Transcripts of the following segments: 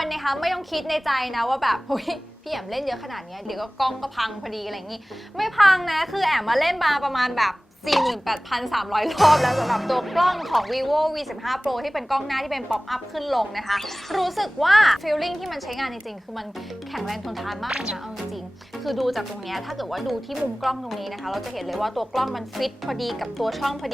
คนนะคะไม่ต้องคิดในใจนะว่าแบบเฮ้ยพี่แอมเล่นเยอะขนาดเนี้ยเดี๋ยวก็กล้องก็พังพอดีอะไรอย่างงี้ ไม่พังนะ คือแอมมาเล่นมาประมาณแบบ 48,300 รอบแล้วสำหรับตัวกล้องของ vivo v 1 5 pro ที่เป็นกล้องหน้าที่เป็นป๊อปอัพขึ้นลงนะคะ รู้สึกว่า feeling ที่มันใช้งานจริงๆ คือมันแข็งแรงทนทานมากเลยนะเอาจริงๆ คือดูจากตรงนี้ถ้าเกิดว่าดูที่มุมกล้องตรงนี้นะคะ เราจะเห็นเลยว่าตัวกล้องมันฟิตพอดีกับตัวช่องพอ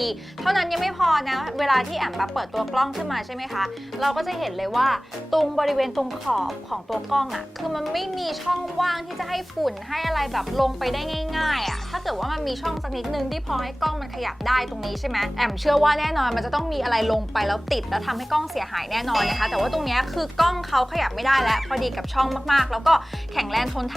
ดี เท่านั้นยังไม่พอนะ เวลาที่แอมแบบเปิดตัวกล้องขึ้นมาใช่ไหมคะ เราก็จะเห็นเลยว่าตรงบริเวณตรงขอบของตัวกล้องอะ่ะ คือมันไม่มีช่องว่างที่จะให้ฝุ่นให้อะไรแบบลงไปได้ง่าย ๆอะ่ะ ถ้าเกิดว่ามันมีช่องสักนิดนึงที่พอให้กล้องมันขยับได้ตรงนี้ใช่ไหมแอมเชื่อว่าแน่นอนมันจะต้องมีอะไรลงไปแล้วติด แล้วทำให้กล้องเสียหายแน่นอนนะคะ แต่ว่าตรงนี้คือกล้องเขาขยับไม่ได้แล้วพอดีกับช่องมากๆ แล้วก็แข็งแรงทนท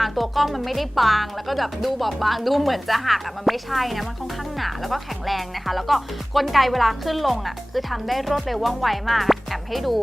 านตัวกล้องมันไม่ได้บาง แล้วก็แบบดูบอบบางดูเหมือนจะหักอะมันไม่ใช่นะมันค่อนข้างหนาแล้วก็แข็งแรงนะคะ แล้วก็กลไกเวลาขึ้นลงอะคือทำได้รวดเร็วว่องไวมากแอมให้ดู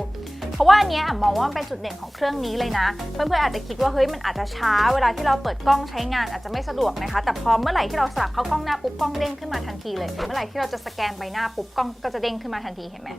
เพราะว่าอันเนี้ยมองว่ามันเป็นจุดเด่นของเครื่องนี้เลยนะ เพื่อนๆอาจจะคิดว่าเฮ้ยมันอาจจะช้าเวลาที่เราเปิดกล้องใช้งานอาจจะไม่สะดวกนะคะ แต่พอเมื่อไหร่ที่เราสลับเข้ากล้องหน้าปุ๊บกล้องเด้งขึ้นมาทันทีเลย เมื่อไหร่ที่เราจะสแกนใบหน้าปุ๊บกล้องก็จะเด้งขึ้นมาทันทีเห็นไหม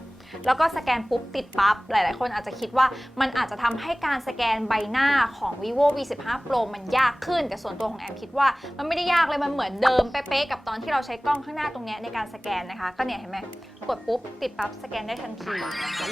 แล้วก็สแกนปุ๊บติดปั๊บหลาย ๆ คนอาจจะคิดว่ามันอาจจะทำให้การสแกนใบหน้าของ vivo v 1 5 pro มันยากขึ้น แต่ส่วนตัวของแอมคิดว่ามันไม่ได้ยากเลยมันเหมือนเดิมเป๊ะๆกับตอนที่เราใช้กล้องข้างหน้าตรงเนี้ยในการสแกนนะคะ ก็เนี่ยเห็นไหมกดปุ๊บติดปั๊บสแกนได้ทันที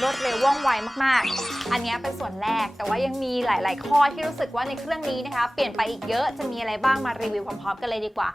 รวดเร็วว่องไวมากๆอันนี้เป็นส่วนแรก แต่ว่ายังมีหลาย ๆ ข้อที่รู้สึกว่าในเครื่องนี้นะคะ เปลี่ยนไปอีกเยอะ จะมีอะไรบ้างมารีวิวพร้อม ๆ กันเลยดีกว่า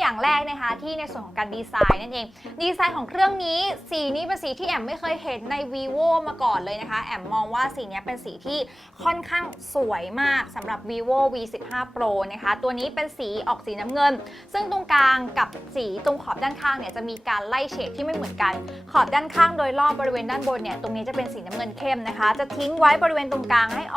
อย่างแรกนะคะที่ในส่วนของการดีไซน์ องดีไซน์ของเครื่องนี้ สีนี้เป็นสีที่แอมไม่เคยเห็นใน vivo มาก่อนเลยนะคะ แอมมองว่าสีนี้เป็นสีที่ค่อนข้างสวยมากสำหรับ vivo v 1 5 pro นะคะ ตัวนี้เป็นสีออกสีน้ำเงิน ซึ่งตรงกลางกับสีตรงขอบด้านข้างเนี่ยจะมีการไล่เฉดที่ไม่เหมือนกัน ขอบด้านข้างโดยรอบบริเวณด้านบนเนี่ยตรงนี้จะเป็นสีน้ำเงินเข้มนะคะ จะทิ้งไว้บริเวณตรงกลางให้อ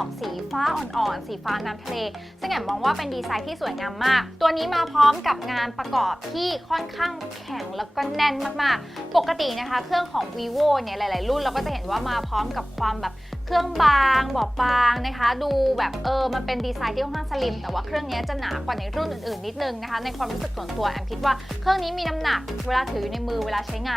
อกสีฟ้าอ่อนๆสีฟ้าน้ำทะเล ซึ่งแอมมองว่าเป็นดีไซน์ที่สวยงามมาก ตัวนี้มาพร้อมกับงานประกอบที่ค่อนข้างแข็งแล้วก็แน่นมากๆ ปกตินะคะ เครื่องของ vivo เนี่ยหลาย ๆ รุ่นเราก็จะเห็นว่ามาพร้อมกับความแบบ เครื่องบางบอบบางนะคะ ดูแบบเออมันเป็นดีไซน์ที่ค่อนข้างสลิม แต่ว่าเครื่องนี้จะหนากว่าในรุ่นอื่นๆนิดนึงนะคะ ในความรู้สึกส่วนตัวแอมคิดว่าเครื่องนี้มีน้ำหนักเวลาถืออยู่ในมือเวลาใช้งา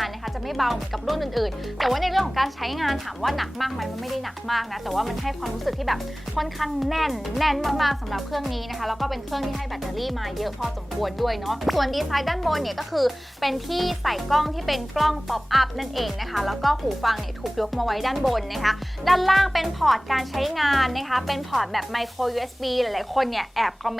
นนะคะ จะไม่เบาเหมือนกับรุ่นอื่นๆ แต่ว่าในเรื่องของการใช้งานถามว่าหนักมากไหมมันไม่ได้หนักมากนะแต่ว่ามันให้ความรู้สึกที่แบบค่อนข้างแน่นแน่นมากๆสำหรับเครื่องนี้นะคะแล้วก็เป็นเครื่องที่ให้แบตเตอรี่มาเยอะพอสมควรด้วยเนาะส่วนดีไซน์ด้านบนเนี่ยก็คือเป็นที่ใส่กล้องที่เป็นกล้องป๊อปอัพนั่นเองนะคะแล้วก็หูฟังเนี่ยถูกยกมาไว้ด้านบนนะคะ ด้านล่างเป็นพอร์ตการใช้งานนะคะ เป็นพอร์ตแบบ micro USB หลายๆ คนเนี่ยแอบคอมเม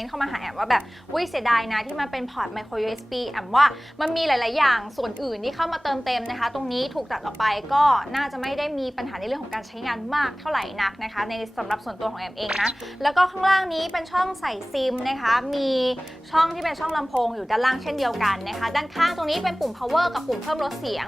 นต์เข้ามาหาแอมว่าแบบวิเสียดายนะที่มันเป็นพอร์ต micro USB แอมว่ามันมีหลาย ๆ อย่างส่วนอื่นที่เข้ามาเติมเต็มนะคะ ตรงนี้ถูกตัดออกไปก็น่าจะไม่ได้มีปัญหาในเรื่องของการใช้งานมากเท่าไหร่นักนะคะ ในสำหรับส่วนตัวของแอมเองนะ แล้วก็ข้างล่างนี้เป็นช่องใส่ซิมนะคะ มีช่องที่เป็นช่องลำโพงอยู่ด้านล่างเช่นเดียวกันนะคะ ด้านข้างตรงนี้เป็นปุ่ม power กับปุ่มเพิ่มลดเสียง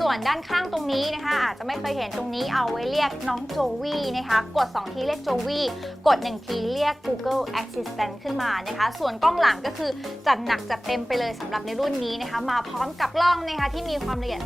ส่วนด้านข้างตรงนี้นะคะ อาจจะไม่เคยเห็นตรงนี้เอาไว้เรียกน้องโจวี่นะคะ กด 2 ทีเรียกโจวี่กด 1 ทีเรียก Google Assistant ขึ้นมานะคะ ส่วนกล้องหลังก็คือจัดหนักจัดเต็มไปเลยสำหรับในรุ่นนี้นะคะ มาพร้อมกับกล้องนะคะที่มีความละเอียด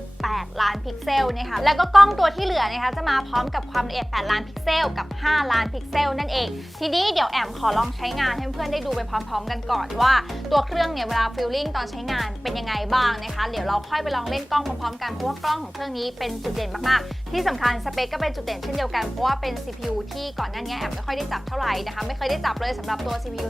48 ล้านพิกเซลนะคะ แล้วก็กล้องตัวที่เหลือนะคะ จะมาพร้อมกับความละเอียด 8 ล้านพิกเซลกับ 5 ล้านพิกเซลนั่นเอง ทีนี้เดี๋ยวแอมขอลองใช้งานให้เพื่อนได้ดูไปพร้อม ๆ กันก่อนว่าตัวเครื่องเนี่ยเวลาฟิลลิ่งตอนใช้งานเป็นยังไงบ้างนะคะ เดี๋ยวเราค่อยไปลองเล่นกล้องพร้อมๆกันเพราะว่ากล้องของเครื่องนี้เป็นจุดเด่นมากๆ ที่สำคัญสเปคก็เป็นจุดเด่นเช่นเดียวกัน เพราะว่าเป็น CPU ที่ก่อนหน้านี้แอบไม่ค่อยได้จับเท่าไหร่นะคะ ไม่เคยได้จับเลยสำหรับตัว CPU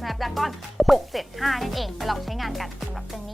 Snapdragon 675 นั่นเอง ไปลองใช้งานกันสำหรับเครื่องนี้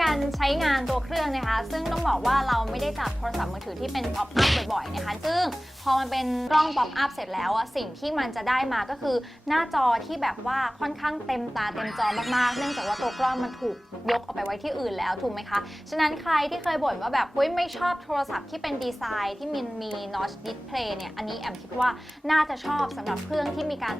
การใช้งานตัวเครื่องนะคะ ซึ่งต้องบอกว่าเราไม่ได้จับโทรศัพท์มือถือที่เป็นป๊อปอัพบ่อยๆนะคะ ซึ่งพอมันเป็นกล้องป๊อปอัพเสร็จแล้วอะสิ่งที่มันจะได้มาก็คือหน้าจอที่แบบว่าค่อนข้างเต็มตาเต็มจอมากๆ เนื่องจากว่าตัวกล้องมันถูกยกออกไปไว้ที่อื่นแล้วถูกไหมคะ ฉะนั้นใครที่เคยบ่นว่าแบบเฮ้ยไม่ชอบโทรศัพท์ที่เป็นดีไซน์ที่มันมี notch display เนี่ย อันนี้แอมคิดว่าน่าจะชอบสำหรับเครื่องที่มีการ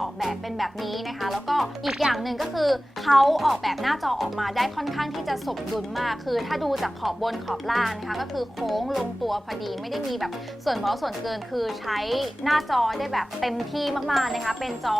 ออกแบบเป็นแบบนี้นะคะ แล้วก็อีกอย่างหนึ่งก็คือเขาออกแบบหน้าจอออกมาได้ค่อนข้างที่จะสมมดุลมาก คือถ้าดูจากขอบบนขอบล่างนะคะก็คือโค้งลงตัวพอดีไม่ได้มีแบบส่วนเบาส่วนเกินคือใช้หน้าจอได้แบบเต็มที่มากๆนะคะ เป็นจอ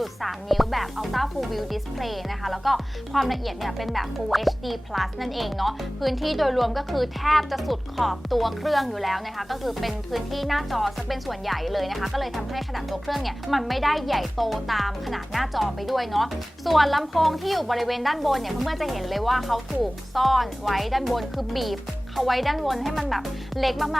6.3 นิ้วแบบ Ultra Full View Display นะคะ แล้วก็ความละเอียดเนี่ยเป็นแบบ Full HD Plus นั่นเองเนาะพื้นที่โดยรวมก็คือแทบจะสุดขอบตัวเครื่องอยู่แล้วนะคะ ก็คือเป็นพื้นที่หน้าจอซะเป็นส่วนใหญ่เลยนะคะ ก็เลยทำให้ขนาดตัวเครื่องเนี่ยมันไม่ได้ใหญ่โตตามขนาดหน้าจอไปด้วยเนาะส่วนลำโพงที่อยู่บริเวณด้านบนเนี่ยเพื่อนๆจะเห็นเลยว่าเขาถูกซ่อนไว้ด้านบนคือบีบเขาไว้ด้านบนให้มันแบบเล็กม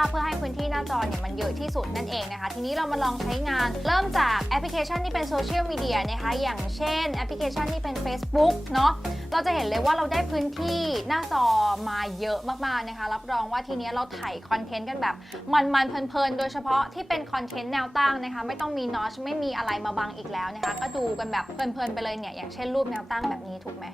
ากๆ เพื่อให้พื้นที่หน้าจอเนี่ยมันเยอะที่สุดนั่นเองนะคะ ทีนี้เรามาลองใช้งาน เริ่มจากแอปพลิเคชันที่เป็นโซเชียลมีเดียนะคะ อย่างเช่นแอปพลิเคชันที่เป็น Facebook เนาะเราจะเห็นเลยว่าเราได้พื้นที่หน้าจอมาเยอะมากๆนะคะ รับรองว่าทีนี้เราถ่ายคอนเทนต์กันแบบมันๆเพลินๆ โดยเฉพาะที่เป็นคอนเทนต์แนวตั้งนะคะ ไม่ต้องมีนอชไม่มีอะไรมาบังอีกแล้วนะคะ ก็ดูกันแบบเพลินๆไปเลยเนี่ยอย่างเช่นรูปแนวตั้งแบบนี้ถูกไหม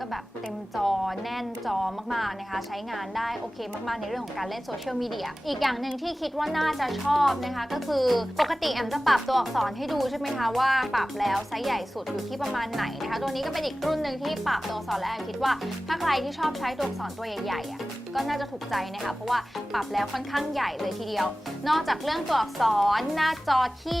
ก็แบบเต็มจอแน่นจอมากๆนะคะ ใช้งานได้โอเคมากๆ ในเรื่องของการเล่นโซเชียลมีเดียอีกอย่างหนึ่งที่คิดว่าน่าจะชอบนะคะ ก็คือปกติแอมจะปรับตัวอักษรให้ดูใช่ไหมคะว่าปรับแล้วไซส์ใหญ่สุดอยู่ที่ประมาณไหนนะคะ ตัวนี้ก็เป็นอีกรุ่นหนึ่งที่ปรับตัวอักษรแล้วแอมคิดว่า ถ้าใครที่ชอบใช้ตัวอักษรตัวใหญ่ๆอะก็น่าจะถูกใจนะคะ เพราะว่าปรับแล้วค่อนข้างใหญ่เลยทีเดียว นอกจากเรื่องตัวอักษรหน้าจอที่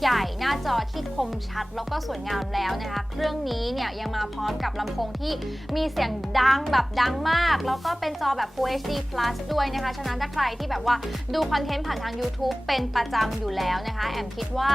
ใหญ่ หน้าจอที่คมชัด แล้วก็สวยงามแล้วนะคะ เครื่องนี้เนี่ยยังมาพร้อมกับลำโพงที่มีเสียงดังแบบดังมาก แล้วก็เป็นจอแบบ Full HD Plus ด้วยนะคะ ฉะนั้นถ้าใครที่แบบว่าดูคอนเทนต์ผ่านทาง YouTube เป็นประจำอยู่แล้วนะคะ แอมคิดว่า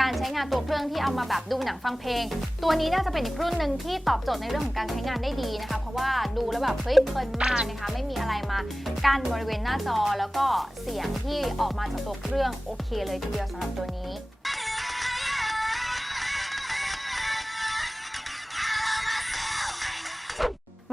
การใช้งานตัวเครื่องที่เอามาแบบดูหนังฟังเพลง ตัวนี้น่าจะเป็นอีกรุ่นหนึ่งที่ตอบโจทย์ในเรื่องของการใช้งานได้ดีนะคะ เพราะว่าดูแล้วแบบเฮ้ยเพลินมากนะคะ ไม่มีอะไรมากั้นบริเวณหน้าจอ แล้วก็เสียงที่ออกมาจากตัวเครื่องโอเคเลยทีเดียวสำหรับตัวนี้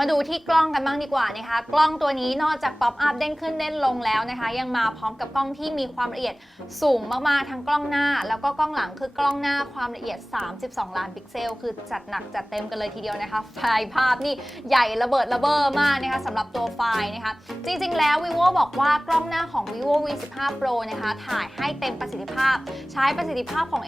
มาดูที่กล้องกันบ้างดีกว่านะคะ กล้องตัวนี้นอกจากป๊อปอัพเด้งขึ้นเด้นลงแล้วนะคะ ยังมาพร้อมกับกล้องที่มีความละเอียดสูงมากๆทั้งกล้องหน้า แล้วก็กล้องหลังคือกล้องหน้าความละเอียด 32 ล้านพิกเซล คือจัดหนักจัดเต็มกันเลยทีเดียวนะคะ ไฟล์ภาพนี่ใหญ่ระเบิดระเบ้อมากนะคะสำหรับตัวไฟล์นะคะ จริงๆแล้ว vivo บอกว่ากล้องหน้าของ vivo v 15 pro นะคะ ถ่ายให้เต็มประสิทธิภาพ ใช้ประสิทธิภาพของ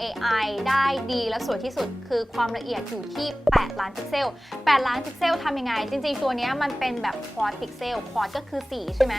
AI ได้ดีและสวยที่สุด คือความละเอียดอยู่ที่ 8 ล้านพิกเซล 8 ล้านพิกเซลทำยังไงจริงๆ ตัวนี้มันเป็นแบบควอดพิกเซลควอดก็คือ 4 ใช่ไหม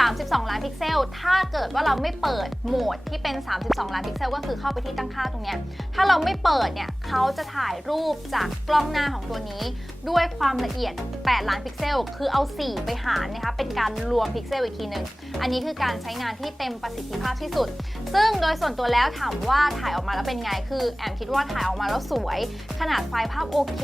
32 ล้านพิกเซล ถ้าเกิดว่าเราไม่เปิดโหมดที่เป็น 32 ล้านพิกเซล ก็คือเข้าไปที่ตั้งค่าตรงนี้ ถ้าเราไม่เปิดเนี่ยเขาจะถ่ายรูปจากกล้องหน้าของตัวนี้ ด้วยความละเอียด 8 ล้านพิกเซล คือเอา 4 ไปหารนะคะ เป็นการรวมพิกเซลอีกทีหนึ่ง อันนี้คือการใช้งานที่เต็มประสิทธิภาพที่สุด ซึ่งโดยส่วนตัวแล้วถามว่าถ่ายออกมาแล้วเป็นไง คือแอมคิดว่าถ่ายออกมาแล้วสวย ขนาดไฟล์ภาพโอเค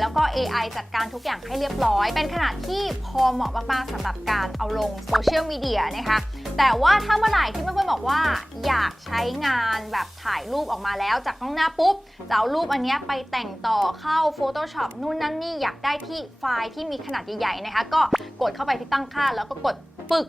แล้วก็ AI จัดการทุกอย่างให้เรียบร้อยเป็นขนาดที่พอเหมาะมากๆสำหรับการเอาลงโซเชียลมีเดียนะคะ แต่ว่าถ้าเมื่อไหร่ที่เพื่อนๆบอกว่า อยากใช้งานแบบถ่ายรูปออกมาแล้วจากกล้องหน้าปุ๊บจะเอารูปอันนี้ไปแต่งต่อเข้า Photoshop นู่นนั่นนี่อยากได้ที่ไฟล์ที่มีขนาดใหญ่ๆนะคะ ก็กดเข้าไปที่ตั้งค่าแล้วก็กดปึก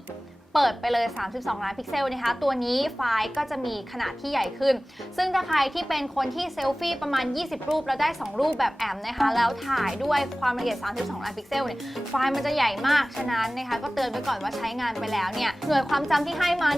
เปิดไปเลย 32 ล้านพิกเซลนะคะ ตัวนี้ไฟล์ก็จะมีขนาดที่ใหญ่ขึ้น ซึ่งถ้าใครที่เป็นคนที่เซลฟี่ประมาณ 20 รูปแล้วได้ 2 รูปแบบแอมนะคะ แล้วถ่ายด้วยความละเอียด 32 ล้านพิกเซลเนี่ย ไฟล์มันจะใหญ่มาก ฉะนั้นนะคะ ก็เตือนไว้ก่อนว่าใช้งานไปแล้วเนี่ย หน่วยความจำที่ให้มา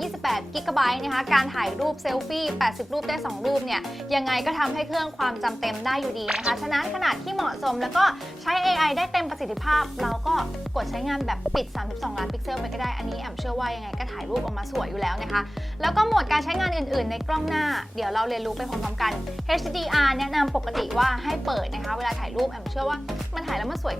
128กิกะไบต์นะคะ การถ่ายรูปเซลฟี่ 80 รูปได้ 2 รูปเนี่ย ยังไงก็ทำให้เครื่องความจำเต็มได้อยู่ดีนะคะ ฉะนั้นขนาดที่เหมาะสมแล้วก็ใช้ AI ได้เต็มประสิทธิภาพ เราก็กดใช้งานแบบปิด 32 ล้านพิกเซลไปก็ได้ อันนี้แอมเชื่อว่ายังไงก็ถ่ายรูปออกมาสวยอยู่แล้วนะคะ แล้วก็โหมดการใช้งานอื่นๆ ในกล้องหน้า เดี๋ยวเราเรียนรู้ไปพร้อมๆกัน HDR แนะนำปกติว่าให้เปิดนะคะ เวลาถ่ายรูปแอมเชื่อว่ามันถ่ายแล้วมันสวย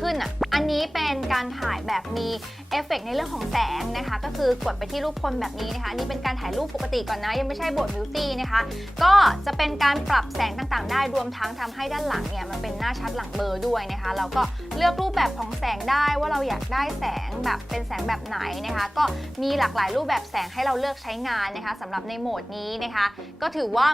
ขึ้นอะ อันนี้เป็นการถ่ายแบบมีเอฟเฟกต์ในเรื่องของแสงนะคะ ก็คือกดไปที่รูปคนแบบนี้นะคะนนี้เป็นการถ่ายรูปปกติก่อนนะ ยังไม่ใช่บทบิวตี้นะคะ ก็จะเป็นการปรับแสงต่างๆ ได้รวมทั้งทำให้ด้านหลังเนี่ยมันเป็นหน้าชัดหลังเบลอร์ด้วยนะคะแล้วก็เลือกรูปแบบของแสงได้ว่าเราอยากได้แสงแบบเป็นแสงแบบไหนนะคะ ก็มีหลากหลายรูปแบบแสงให้เราเลือกใช้งานนะคะสำหรับในโหมดนี้นะคะ ก็ถือว่า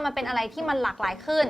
มันเป็นอะไรที่มันหลากหลายขึ้น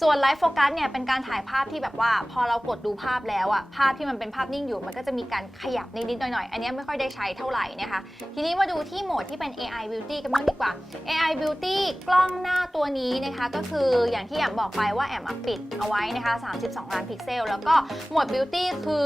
ส่วนไลฟ์โฟกัสเนี่ยเป็นการถ่ายภาพที่แบบว่า พอเรากดดูภาพแล้วอะภาพที่มันเป็นภาพนิ่งอยู่ มันก็จะมีการขยับนิดๆหน่อยๆอันนี้ไม่ค่อยได้ใช้เท่าไหร่นะคะ ทีนี้มาดูที่โหมดที่เป็น AI Beauty กันบ้างดีกว่า AI Beauty กล้องหน้าตัวนี้นะคะก็คืออย่างที่แอมบอกไปว่าแอมอะปิดเอาไว้นะคะ 32 ล้านพิกเซล แล้วก็โหมด Beauty คือ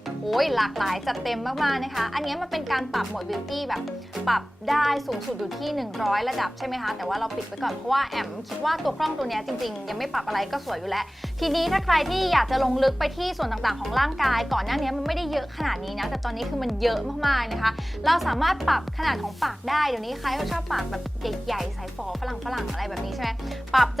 โอ้ยหลากหลายจัดเต็มมากๆนะคะ อันนี้มันเป็นการปรับโหมด Beauty แบบปรับได้สูงสุดอยู่ที่ 100 ระดับใช่ไหมคะ แต่ว่าเราปิดไว้ก่อนเพราะว่าแอมคิดว่าตัวกล้องตัวนี้จริงๆ ยังไม่ปรับอะไรก็สวยอยู่แล้ว ทีนี้ถ้าใครที่อยากจะลงลึกไปที่ส่วนต่างๆ ของร่างกาย ก่อนหน้านี้มันไม่ได้เยอะขนาดนี้นะ แต่ตอนนี้คือมันเยอะมากๆนะคะ เราสามารถปรับขนาดของปากได้เดี๋ยวนี้ใครก็ชอบปากแบบใหญ่ๆ สายฝอฝรั่งฝรั่งอะไรแบบนี้ใช่ไหมปรับจ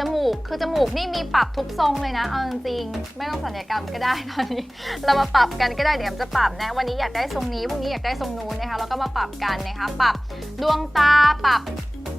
มูกคือจมูกนี่มีปรับทุกทรงเลยนะเอาจริงๆไม่ต้องสัญญกรรมก็ได้ตอนนี้ เรามาปรับกันก็ได้เดี๋ยวแอมจะปรับนะวันนี้อยากได้ทรงนี้พรุ่งนี้อยากได้ทรงนู้นนะคะแล้วก็มาปรับกันนะคะปรับดวงตาปรับ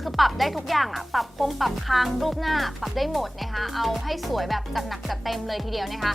คือปรับได้ทุกอย่างอะปรับโครงปรับคางรูปหน้า ปรับได้หมดนะคะ เอาให้สวยแบบจัดหนักจัดเต็มเลยทีเดียวนะคะ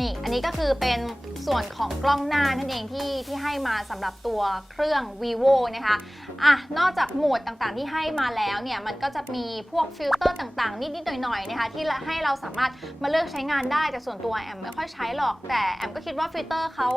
นี่ อันนี้ก็คือเป็นส่วนของกล้องหน้านั่นเองที่ที่ให้มาสำหรับตัวเครื่อง vivo นะคะอะนอกจากโหมดต่างๆที่ให้มาแล้วเนี่ย มันก็จะมีพวกฟิลเตอร์ต่างๆ นิดๆหน่อยๆนะคะ ที่ให้เราสามารถมาเลือกใช้งานได้แต่ส่วนตัวแอมไม่ค่อยใช้หรอก แต่แอมก็คิดว่าฟิลเตอร์เขา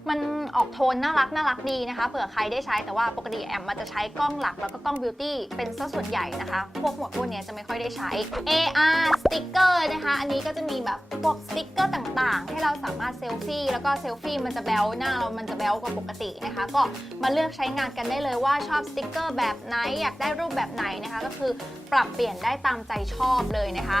มันออกโทนน่ารักน่ารักดีนะคะเผื่อใครได้ใช้แต่ว่าปกติแอมมันจะใช้กล้องหลักแล้วก็กล้องบิวตี้เป็นซะส่วนใหญ่นะคะ พวกหมวดพวกนี้จะไม่ค่อยได้ใช้ AR สติกเกอร์นะคะ อันนี้ก็จะมีแบบพวกสติกเกอร์ต่างๆ ให้เราสามารถเซลฟี่แล้วก็เซลฟี่มันจะแบลหน้าเรามันจะแบลกว่าปกตินะคะ ก็มาเลือกใช้งานกันได้เลยว่าชอบสติกเกอร์แบบไหนอยากได้รูปแบบไหนนะคะ ก็คือปรับเปลี่ยนได้ตามใจชอบเลยนะคะ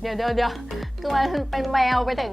เดี๋ยวเดี๋ยวเดี๋ยวคือมันเป็นแมวไปถึง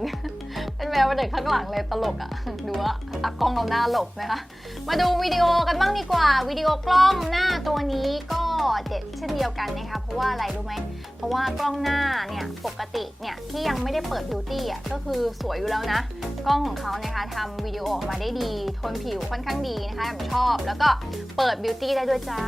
เป็นแมวไปถึงข้างหลังเลยตลกอะดูว่าตากล้องเราหน้าหลบนะคะ มาดูวิดีโอกันบ้างดีกว่าวิดีโอกล้องหน้าตัวนี้ก็เด็ดเช่นเดียวกันนะคะเพราะว่าอะไรรู้ไหมเพราะว่ากล้องหน้าเนี่ยปกติเนี่ยที่ยังไม่ได้เปิดบิวตี้อะก็คือสวยอยู่แล้วนะ กล้องของเขานะคะทำวิดีโอออกมาได้ดีโทนผิวค่อนข้างดีนะคะผมชอบ แล้วก็เปิดบิวตี้ได้ด้วยจ้า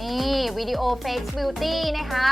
นี่วิดีโอ Face Beauty นะคะ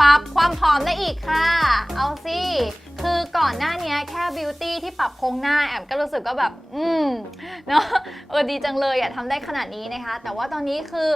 ปรับความผอมได้อีกค่ะ เอาสิ คือก่อนหน้านี้แค่บิวตี้ที่ปรับโครงหน้าแอมก็รู้สึกก็แบบ อืมเนาะเออดีจังเลยอะทำได้ขนาดนี้นะคะ แต่ว่าตอนนี้คือ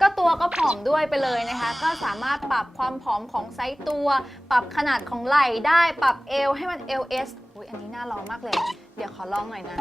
ก็ตัวก็ผอมด้วยไปเลยนะคะ ก็สามารถปรับความผอมของไซส์ตัว ปรับขนาดของไหล่ได้ปรับเอวให้มัน LS อุ้ยอันนี้น่าลองมากเลย เดี๋ยวขอลองหน่อยนะ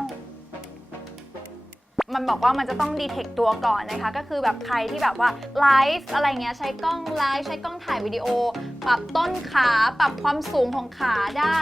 มันบอกว่ามันจะต้องดีเทคตัวก่อนนะคะ ก็คือแบบใครที่แบบว่าไลฟ์อะไรเงี้ยใช้กล้องไลฟ์ใช้กล้องถ่ายวิดีโอ ปรับต้นขา ปรับความสูงของขาได้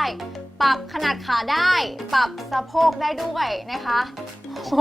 ปรับขนาดขาได้ ปรับสะโพกได้ด้วยนะคะโอ้โห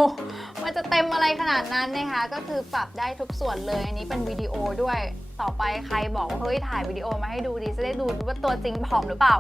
มันจะเต็มอะไรขนาดนั้นนะคะ ก็คือปรับได้ทุกส่วนเลย อันนี้เป็นวิดีโอด้วย ต่อไปใครบอกว่าเฮ้ยถ่ายวิดีโอมาให้ดูดีจะได้ดูว่าตัวจริงผอมหรือเปล่า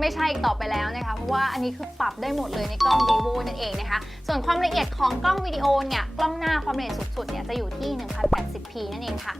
ไม่ใช่อีกต่อไปแล้วนะคะ เพราะว่าอันนี้คือปรับได้หมดเลยในกล้อง vivo นั่นเองนะคะ ส่วนความละเอียดของกล้องวิดีโอเนี่ยกล้องหน้าความละเอียดสุดๆเนี่ยจะอยู่ที่ 1080p นั่นเองค่ะ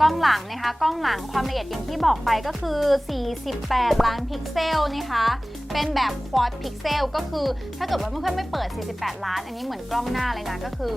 กล้องหลังนะคะ กล้องหลังความละเอียดอย่างที่บอกไปก็คือ 48 ล้านพิกเซลนะคะเป็นแบบ quad pixel ก็คือถ้าเกิดว่าเพื่อนๆไม่เปิด 48 ล้าน อันนี้เหมือนกล้องหน้าเลยนะก็คือ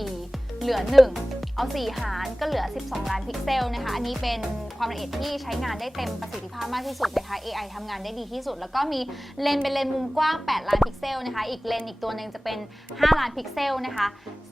4 เหลือ 1 เอา 4 หารก็เหลือ 12 ล้านพิกเซลนะคะ อันนี้เป็นความละเอียดที่ใช้งานได้เต็มประสิทธิภาพมากที่สุดนะคะ AI ทำงานได้ดีที่สุด แล้วก็มีเลนเป็นเลนมุมกว้าง 8 ล้านพิกเซลนะคะ อีกเลนอีกตัวหนึ่งจะเป็น 5 ล้านพิกเซลนะคะ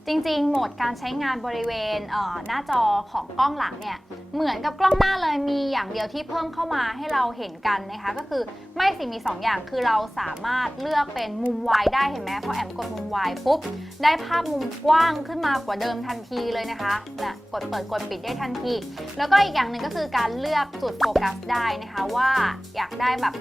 จริงๆ โหมดการใช้งานบริเวณเหน้าจอของกล้องหลังเนี่ยเหมือนกับกล้องหน้าเลยมีอย่างเดียวที่เพิ่มเข้ามาให้เราเห็นกันนะคะ ก็คือไม่สิมี 2 อย่างคือเราสามารถเลือกเป็นมุมวายได้เห็นไหมพอแอมกดมุมวายปุ๊บได้ภาพมุมกว้างขึ้นมากว่าเดิมทันทีเลยนะคะนะกดเปิดกดปิดได้ทันที แล้วก็อีกอย่างหนึ่งก็คือการเลือกจุดโฟกัสได้นะคะว่าอยากได้แบบ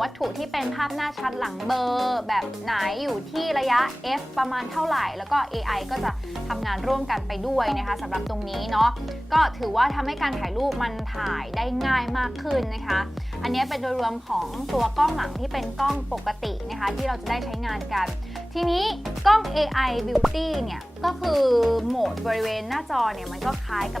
วัตถุที่เป็นภาพหน้าชัดหลังเบอร์ แบบไหนอยู่ที่ระยะ f ประมาณเท่าไหร่ แล้วก็ AI ก็จะทำงานร่วมกันไปด้วยนะคะสำหรับตรงนี้เนาะก็ถือว่าทำให้การถ่ายรูปมันถ่ายได้ง่ายมากขึ้นนะคะ อันนี้เป็นโดยรวมของตัวกล้องหลังที่เป็นกล้องปกตินะคะ ที่เราจะได้ใช้งานกัน ทีนี้กล้อง AI Beauty เนี่ยก็คือโหมดบริเวณหน้าจอเนี่ยมันก็คล้ายกั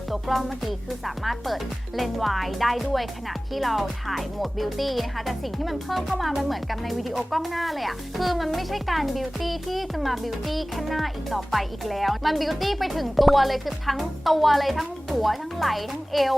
บตัวกล้องเมื่อกี้ คือสามารถเปิดเลนส์วายได้ด้วยขณะที่เราถ่ายโหมดบิวตี้นะคะ แต่สิ่งที่มันเพิ่มเข้ามา มันเหมือนกับในวิดีโอกล้องหน้าเลยอะคือมันไม่ใช่การบิวตี้ที่จะมาบิวตี้แค่หน้าอีกต่อไปอีกแล้ว มันบิวตี้ไปถึงตัวเลยคือทั้งตัวเลยทั้งหัวทั้งไหล่ทั้งเอว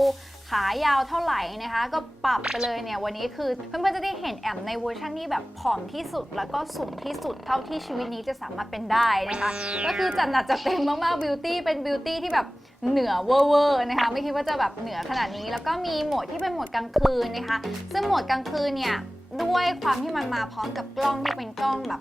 ขายาวเท่าไหร่นะคะ ก็ปรับไปเลยเนี่ยวันนี้คือเพื่อนๆจะได้เห็นแอมในเวอร์ชันที่แบบผอมที่สุด แล้วก็สูงที่สุดเท่าที่ชีวิตนี้จะสามารถเป็นได้นะคะก็คือจัดหนักจัดเต็มมากๆบิวตี้เป็นบิวตี้ที่แบบเหนือเวอร์ๆนะคะไม่คิดว่าจะแบบเหนือขนาดนี้ แล้วก็มีโหมดที่เป็นโหมดกลางคืนนะคะ ซึ่งโหมดกลางคืนเนี่ย ด้วยความที่มันมาพร้อมกับกล้องที่เป็นกล้องแบบ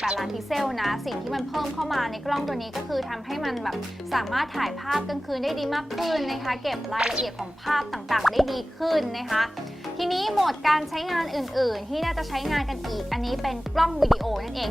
48 ล้านพิกเซลนะ สิ่งที่มันเพิ่มเข้ามาในกล้องตัวนี้ก็คือทำให้มันแบบสามารถถ่ายภาพกลางคืนได้ดีมากขึ้นนะคะ เก็บรายละเอียดของภาพต่างๆ ได้ดีขึ้นนะคะ ทีนี้โหมดการใช้งานอื่น ๆ ที่น่าจะใช้งานกันอีก อันนี้เป็นกล้องวิดีโอนั่นเอง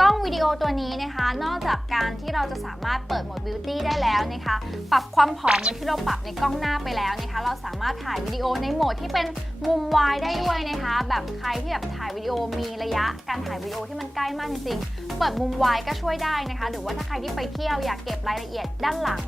กล้องวิดีโอตัวนี้นะคะ นอกจากการที่เราจะสามารถเปิดโหมด Beauty ได้แล้วนะคะ ปรับความผอมเหมือนที่เราปรับในกล้องหน้าไปแล้วนะคะ เราสามารถถ่ายวิดีโอในโหมดที่เป็นมุมวายได้ด้วยนะคะ แบบใครที่แบบถ่ายวิดีโอมีระยะ การถ่ายวิดีโอที่มันใกล้มากจริงๆ เปิดมุมวายก็ช่วยได้นะคะ หรือว่าถ้าใครที่ไปเที่ยวอยากเก็บรายละเอียดด้านหลัง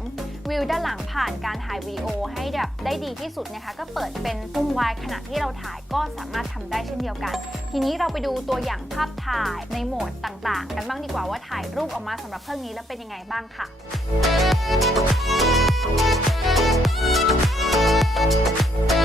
วิวด้านหลังผ่านการถ่ายวิดีโอให้แบบ ได้ดีที่สุดนะคะ ก็เปิดเป็นมุมวายขณะที่เราถ่ายก็สามารถทำได้เช่นเดียวกัน ทีนี้เราไปดูตัวอย่างภาพถ่ายในโหมดต่างๆ กันบ้างดีกว่าว่าถ่ายรูปออกมาสำหรับเครื่องนี้แล้วเป็นยังไงบ้างค่ะบุ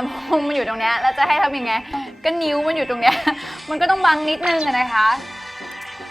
ลำโพงมันอยู่ตรงเนี้ยแล้วจะให้ทำยังไง ก็นิ้วมันอยู่ตรงเนี้ย มันก็ต้องบังนิดนึงอะนะคะ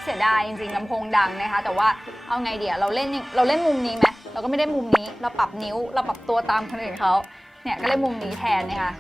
เสียดายจริงๆลำโพงดังนะคะ แต่ว่าเอาไงเดี๋ยวเราเล่นยังเราเล่นมุมนี้ไหมเราก็ไม่ได้มุมนี้ เราปรับนิ้ว เราปรับตัวตามคนอื่นเขาเนี่ยก็เล่นมุมนี้แทนนะคะ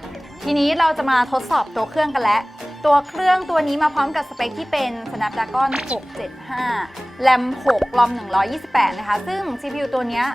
ทีนี้เราจะมาทดสอบตัวเครื่องกันแล้ว ตัวเครื่องตัวนี้มาพร้อมกับสเปคที่เป็น Snapdragon 675 RAM 6 ROM 128 นะคะ ซึ่ง CPU ตัวเนี้ย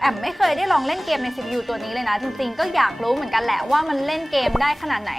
แอมไม่เคยได้ลองเล่นเกมใน CPU ตัวนี้เลยนะ จริงๆ ก็อยากรู้เหมือนกันแหละว่ามันเล่นเกมได้ขนาดไหน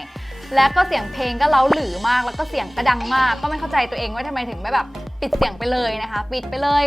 และก็เสียงเพลงก็เล้าหลือมาก แล้วก็เสียงกระดังมาก ก็ไม่เข้าใจตัวเองว่าทำไมถึงไม่แบบปิดเสียงไปเลยนะคะ ปิดไปเลย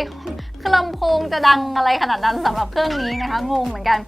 คือลำโพงจะดังอะไรขนาดนั้นสำหรับเครื่องนี้นะคะ งงเหมือนกัน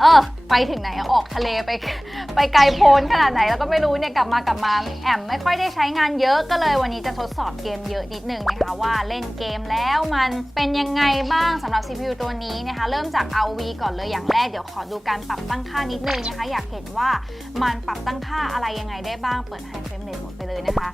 เออ ไปถึงไหนออกทะเลไปไปไกลโพ้นขนาดไหนแล้วก็ไม่รู้เนี่ยกลับมากลับมาแอมไม่ค่อยได้ใช้งานเยอะก็เลยวันนี้จะทดสอบเกมเยอะนิดนึงนะคะว่าเล่นเกมแล้วมันเป็นยังไงบ้างสำหรับ CPU ตัวนี้นะคะเริ่มจาก RV ก่อนเลยอย่างแรกเดี๋ยวขอดูการปรับตั้งค่านิดนึงนะคะ อยากเห็นว่ามันปรับตั้งค่าอะไรยังไงได้บ้างเปิด High Frame Rate หมดไปเลยนะคะ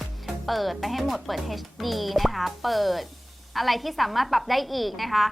เปิดไปให้หมดเปิด HD นะคะ เปิดอะไรที่สามารถปรับได้อีกนะคะ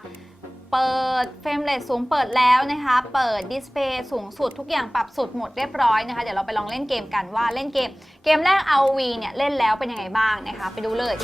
เปิดเฟรมเรทสูงเปิดแล้วนะคะ เปิดดิสเพย์สูงสุดทุกอย่างปรับสุดหมดเรียบร้อยนะคะ เดี๋ยวเราไปลองเล่นเกมกันว่าเล่นเกม เกมแรก ROV เนี่ยเล่นแล้วเป็นยังไงบ้างนะคะ ไปดูเลย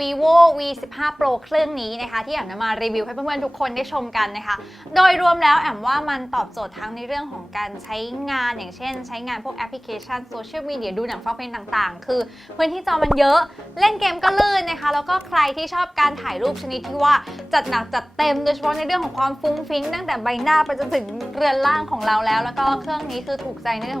vivo v 1 5 pro เครื่องนี้นะคะ ที่แอมนำมารีวิวให้เพื่อนๆทุกคนได้ชมกันนะคะ โดยรวมแล้วแอมว่ามันตอบโจทย์ทั้งในเรื่องของการใช้งานอย่างเช่น ใช้งานพวกแอปพลิเคชันโซเชียลมีเดียดูหนังฟังเพลงต่างๆ คือพื้นที่จอมันเยอะเล่นเกมก็ลื่นนะคะ แล้วก็ใครที่ชอบการถ่ายรูปชนิดที่ว่าจัดหนักจัดเต็มโดยเฉพาะในเรื่องของความฟุ้งฟิ้งตั้งแต่ใบหน้าไปจนถึงเรือนร่างของเราแล้ว แล้วก็เครื่องนี้คือถูกใจในเรื่อง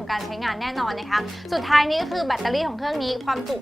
ของการใช้งานแน่นอนนะคะ สุดท้ายนี้ก็คือแบตเตอรี่ของเครื่องนี้ความจุ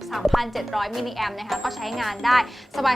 3,700มิลลิแอมนะคะก็ใช้งานได้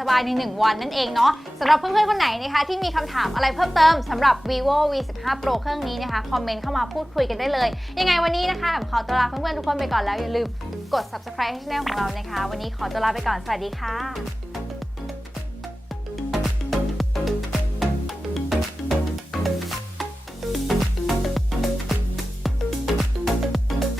สบายๆใน 1 วันนั่นเองเนาะสำหรับเพื่อนๆคนไหนนะคะที่มีคำถามอะไรเพิ่มเติมสำหรับ vivo v 1 5 pro เครื่องนี้นะคะคอมเมนต์เข้ามาพูดคุยกันได้เลย ยังไงวันนี้นะคะผมขอตัวลาเพื่อนๆทุกคนไปก่อนแล้วอย่าลืมกด subscribe ให้ช่องของเรานะคะ วันนี้ขอตัวลาไปก่อนสวัสดีค่ะ